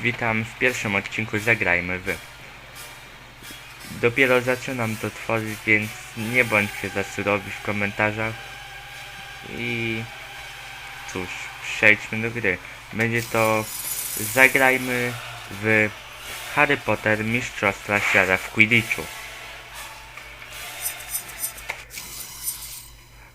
Witam w pierwszym odcinku Zagrajmy w. Dopiero zaczynam to tworzyć, więc nie bądźcie za surowi w komentarzach. I cóż, przejdźmy do gry. Będzie to Zagrajmy w Harry Potter Mistrzostwa Świata w Quidditchu.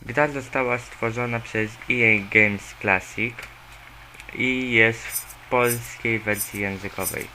Gra została stworzona przez EA Games Classic i jest polskiej wersji językowej.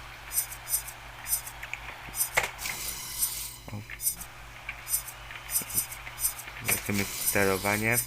Zobaczymy sterowanie.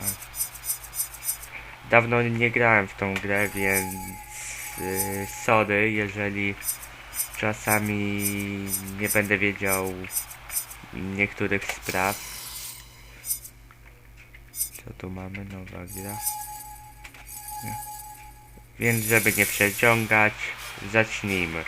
O. Dawno nie grałem w tą grę, więc y, sorry, jeżeli czasami nie będę wiedział niektórych spraw. Co tu mamy? Nowa gra. Więc żeby nie przeciągać, zacznijmy.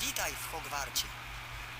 Witaj w Hogwarcie.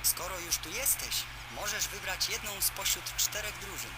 Skoro już tu jesteś, możesz wybrać jedną spośród czterech drużyn.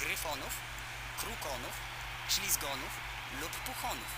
Gryfonów, Krukonów, Ślizgonów lub Puchonów,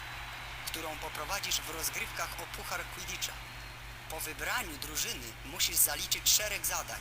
którą poprowadzisz w rozgrywkach o Puchar Quidditcha. Po wybraniu drużyny musisz zaliczyć szereg zadań.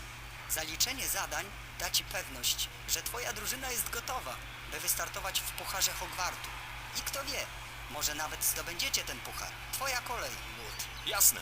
Zaliczenie zadań da Ci pewność, że Twoja drużyna jest gotowa, by wystartować w Pucharze Hogwartu. I kto wie, może nawet zdobędziecie ten puchar. Twoja kolej, Wood. Jasne.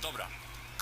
Dobra.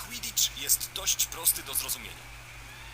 Quidditch jest dość prosty do zrozumienia.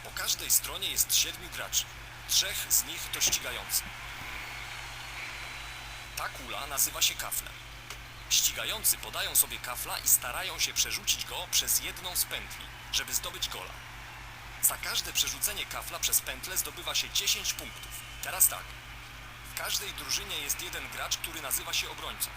Po każdej stronie jest siedmiu graczy. Trzech z nich to ścigający. Ta kula nazywa się kaflem. Ścigający podają sobie kafla i starają się przerzucić go przez jedną z pętli, żeby zdobyć gola. Za każde przerzucenie kafla przez pętlę zdobywa się 10 punktów. Teraz tak. W każdej drużynie jest jeden gracz, który nazywa się obrońcą.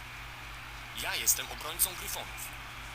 Ja jestem obrońcą gryfonów.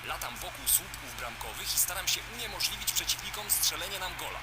Latam wokół słupków bramkowych i staram się uniemożliwić przeciwnikom strzelenie nam gola.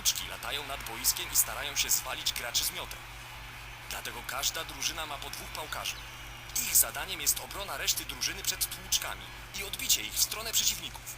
Tłuczki latają nad boiskiem i starają się zwalić graczy z miotem. Dlatego każda drużyna ma po dwóch pałkarzy. Ich zadaniem jest obrona reszty drużyny przed tłuczkami i odbicie ich w stronę przeciwników.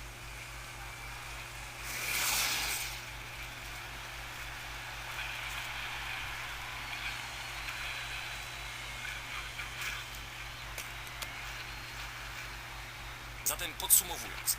Zatem podsumowując,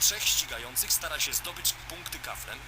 trzech ścigających stara się zdobyć punkty kaflem,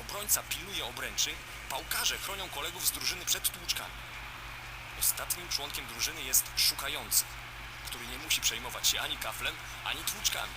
obrońca pilnuje obręczy, pałkarze chronią kolegów z drużyny przed tłuczkami. Ostatnim członkiem drużyny jest szukający, który nie musi przejmować się ani kaflem, ani tłuczkami.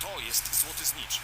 To jest złoty znicz.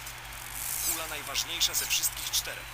Kula najważniejsza ze wszystkich czterech.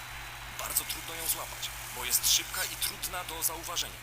Bardzo trudno ją złapać, bo jest szybka i trudna do zauważenia.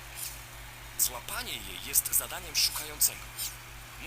Złapanie jej jest zadaniem szukającego.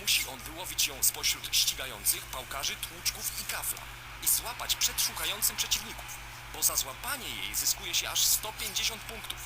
Musi on wyłowić ją spośród ścigających, pałkarzy, tłuczków i kafla i złapać przed szukającym przeciwników, bo za złapanie jej zyskuje się aż 150 punktów.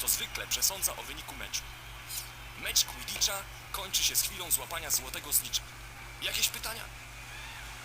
To zwykle przesądza o wyniku meczu. Mecz Quidditcha kończy się z chwilą złapania złotego znicza. Jakieś pytania?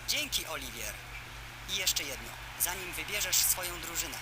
Dzięki, Oliwier. I jeszcze jedno, zanim wybierzesz swoją drużynę.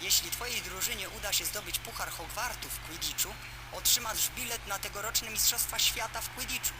Jeśli twojej drużynie uda się zdobyć Puchar Hogwartu w Quidditchu, otrzymasz bilet na tegoroczne Mistrzostwa Świata w Quidditchu.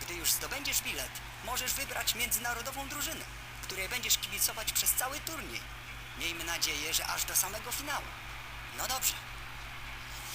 Gdy już zdobędziesz bilet, możesz wybrać międzynarodową drużynę, której będziesz kibicować przez cały turniej. Miejmy nadzieję, że aż do samego finału. No dobrze.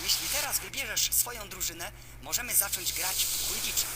Jeśli teraz wybierzesz swoją drużynę, możemy zacząć grać w Quidditcha.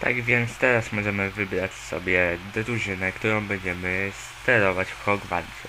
Tak więc teraz możemy wybrać sobie drużynę, którą będziemy sterować w Hogwarcie.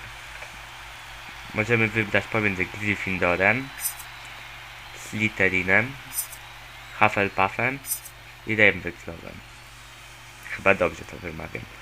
Możemy wybrać pomiędzy Gryffindorem, Slytherinem, Hufflepuffem i Ravenclawem. Chyba dobrze to wymawiam.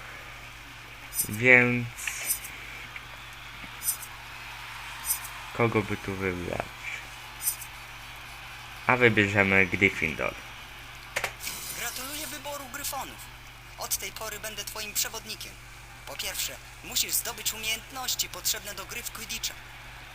Więc... Kogo by tu wybrać? A wybierzemy Gryffindor. Gratuluję wyboru gryfonów. Od tej pory będę twoim przewodnikiem. Po pierwsze, musisz zdobyć umiejętności potrzebne do gry w Quidditcha.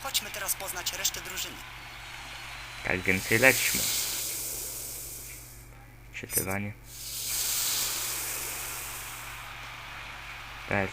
Chodźmy teraz poznać resztę drużyny. Tak więcej lećmy. Czytywanie. Teraz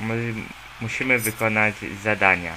mu- musimy wykonać zadania.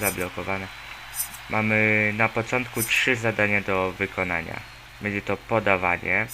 zablokowane. Mamy na początku trzy zadania do wykonania. Będzie to podawanie,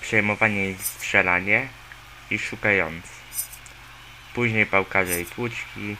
przejmowanie i strzelanie i szukający. Później pałkarze i tłuczki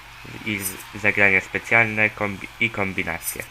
i zagrania specjalne kombi i kombinacje.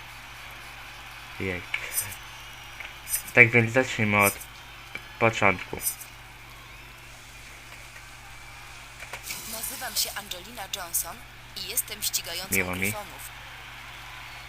Jej. Tak więc zacznijmy od początku. Się Angelina Johnson i jestem ścigającą Miło mi. gryfonów.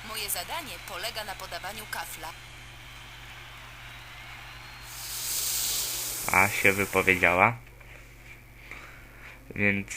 Moje zadanie polega na podawaniu kafla. A się wypowiedziała. Więc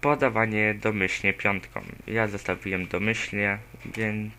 podawanie domyślnie piątką. Ja zostawiłem domyślnie, więc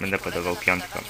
Będę podawał piątką.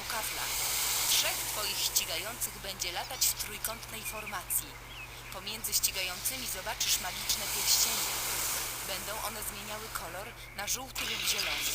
Trzech twoich ścigających będzie latać w trójkątnej formacji. Pomiędzy ścigającymi zobaczysz magiczne pierścienie. Będą one zmieniały kolor na żółty lub zielony.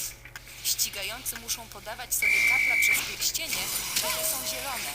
Ścigający muszą podawać sobie kafla przez pierścienie, które są zielone.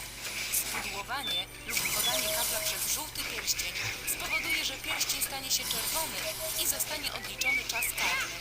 Spudłowanie lub podanie kafla przez żółty pierścień spowoduje, że pierścień stanie się czerwony i zostanie odliczony czas karny.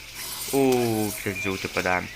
uuu, przez żółty podałem.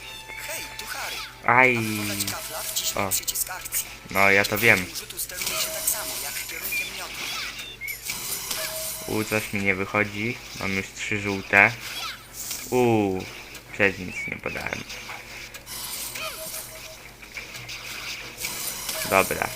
Hej, tu Harry. Aj, podać kafla, wciśnij O. przycisk akcji. no ja to wiem. Uuu, coś mi nie wychodzi. Mam już trzy żółte. Uuu, przez nic nie podałem. Dobra.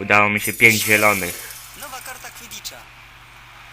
Udało mi się pięć zielonych. Nowa karta Quidditcha.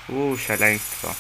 Uuu, szaleństwo.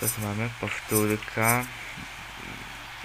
Co tu mamy? Powtórka.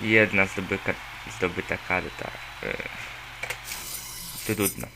Jedna zdobyka, zdobyta karta. Yy. Trudno.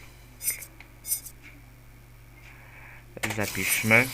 Zapiszmy.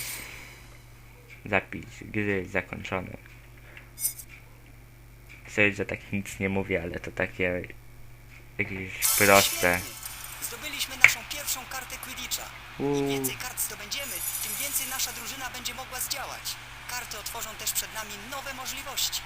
Zapis gry zakończone. Coś, że tak nic nie mówię, ale to takie jakieś proste. Zdobyliśmy naszą pierwszą kartę Quidditcha. Im więcej kart zdobędziemy, tym więcej nasza drużyna będzie mogła zdziałać. Karty otworzą też przed nami nowe możliwości.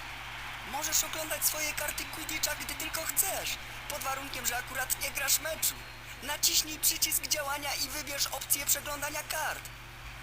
Możesz oglądać swoje karty Quidditcha, gdy tylko chcesz, pod warunkiem, że akurat nie grasz meczu. Naciśnij przycisk działania i wybierz opcję przeglądania kart.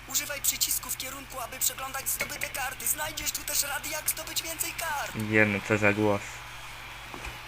Używaj przycisku w kierunku, aby przeglądać zdobyte karty. Znajdziesz tu też rady, jak zdobyć więcej kart. Wiem, no co za głos.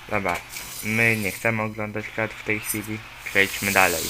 Dobra, my nie chcemy oglądać kart w tej chwili. Przejdźmy dalej.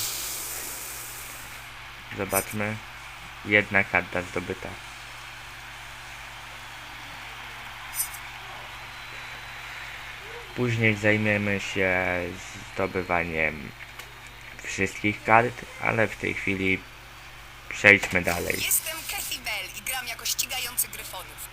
Zobaczmy. Jedna karta zdobyta. Później zajmiemy się zdobywaniem wszystkich kart, ale w tej chwili przejdźmy dalej. Jestem Kathy Bell i gram jako ścigający gryfonów.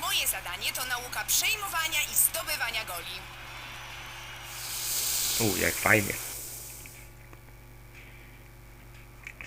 Moje zadanie to nauka przejmowania i zdobywania goli. U, jak fajnie.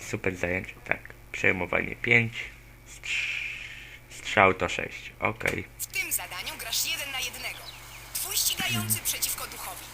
Super zajęcie, tak. Przejmowanie 5. Strzał to 6. Okej. W tym zadaniu grasz jeden na jednego. Twój ścigający przeciwko duchowi.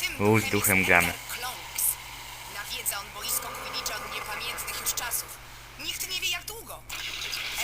Tym U, z duchem gramy. Nawiedza on boisko Quidditcha od niepamiętnych już czasów. Nikt nie wie jak długo.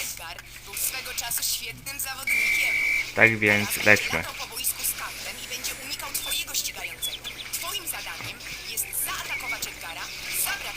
Edgar był swego czasu świetnym zawodnikiem. Tak więc lećmy. po boisku z kaflem i będzie unikał twojego ścigającego. Twoim zadaniem jest zaatakować Edgara, zabrać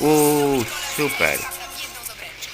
mu Uuu, super. jedną z obręczy.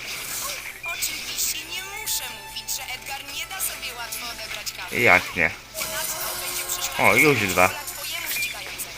Oczywiście nie muszę mówić, że Edgar nie da sobie łatwo odebrać kafla. Jak nie? Ponadto będzie przeszkadzać O, już dwa. gola twojemu ścigającemu.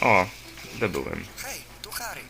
O, zdobyłem. Hej, tu Harry.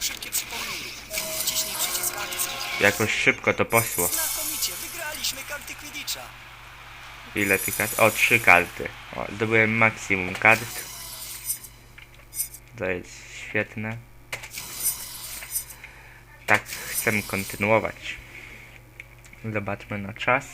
Szybkie przypomnienie. Wciśnij przycisk akcji. Jakoś szybko to poszło. Znakomicie, wygraliśmy karty Quidditcha. Ile tych kart? O, trzy karty. O, zdobyłem maksimum kart. To jest świetne. Tak, chcemy kontynuować. Zobaczmy na czas.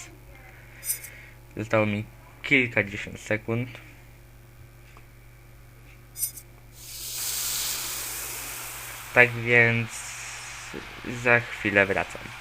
Zostało mi kilkadziesiąt sekund. Tak więc za chwilę wracam.